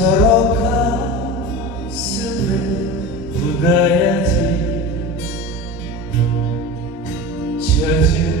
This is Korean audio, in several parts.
서로 가슴을 묻어야지. 젖은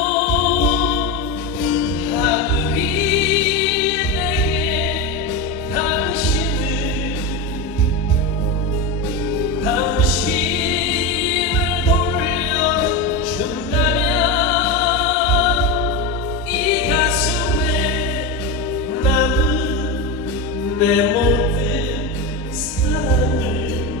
내 모든 사랑을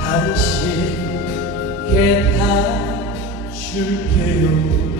당신께 다 줄게요.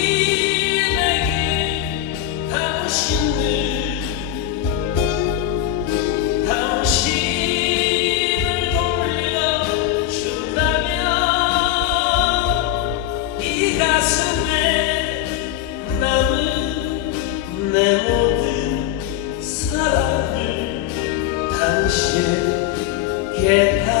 should get out.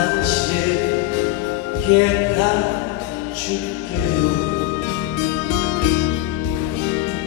사실 깨달줄게요.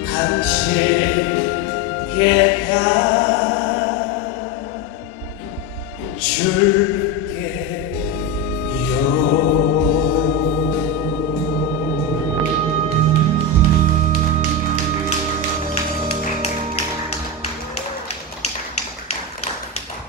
당신 깨달줄게요.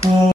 어...